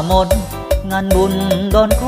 มหน้ามนต์งานบุญดอนโค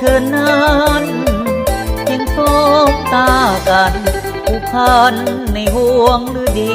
คืนนั้นยังสบตากันผูกพันในห่วงฤดี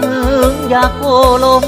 มึงอยากโอลม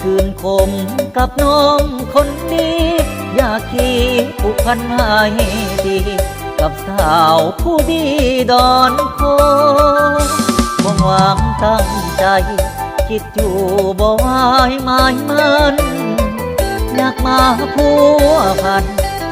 คืนคมกับน้องคนนี้อยากคีผูกพันให้ดีกับสาวผู้ดีดอนโคบ่หวังตั้งใจ คิดอยู่บ่วายหมายมัน อยากมาพัวพัน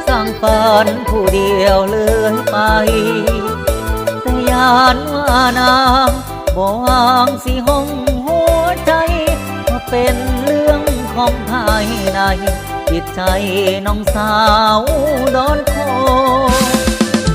สร้างฝันผู้เดียวเลยไปแต่ยานว่านางบ่วางสิห้องหัวใจมาเป็นเรื่องของภายในจิตใจน้องสาวดอนโค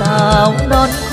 สาวดอนโค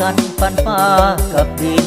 กันปันฟ้ากับดิน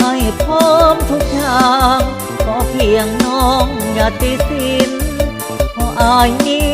ให้พร้อมทุกอย่างขอเพียงน้องอย่าติดสินเพราะอายนี้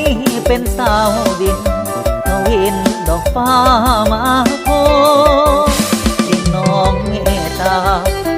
เป็นสาวดินเขาเห็นดอกฟ้ามาพอยิ่น้องเมตตา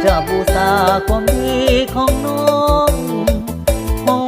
จะบูชาความดีของน้อง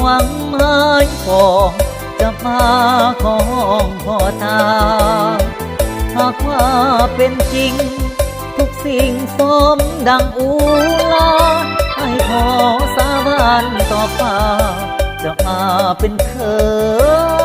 หวังไม้ปองจะมาของพ่อตาากว่าเป็นจริง ทุกสิ่งสมดังอูลาให้ขอสาบานต่อฟ้าจะมาเป็นเคย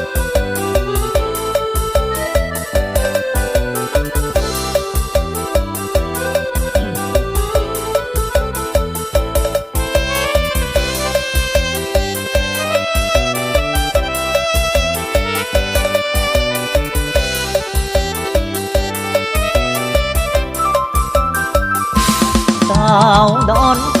าวดอนโค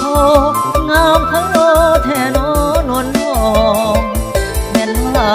งามพะโลแท่นอนวลหอมแม่นว่า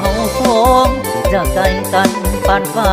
เฮาสองจะไกลกันปานฟ้า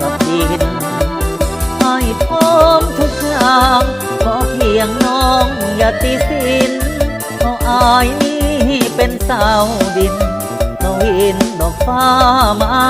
กับดินให้พร้อมทุกอย่างขอเพียงน้องอย่าติสินเพราะอายนี้เป็นสาวดินเขาเห็นดอกฟ้ามา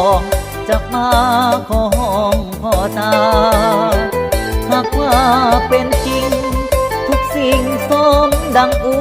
องจะมาของพ่อตา หากว่าเป็นจริง ทุกสิ่งสมดังอู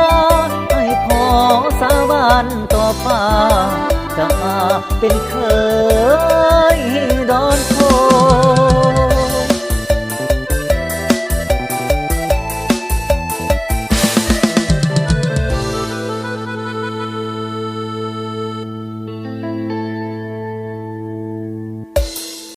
ลาให้ขอสาบานต่อฟ้าจะมาเป็นเคยดอนโค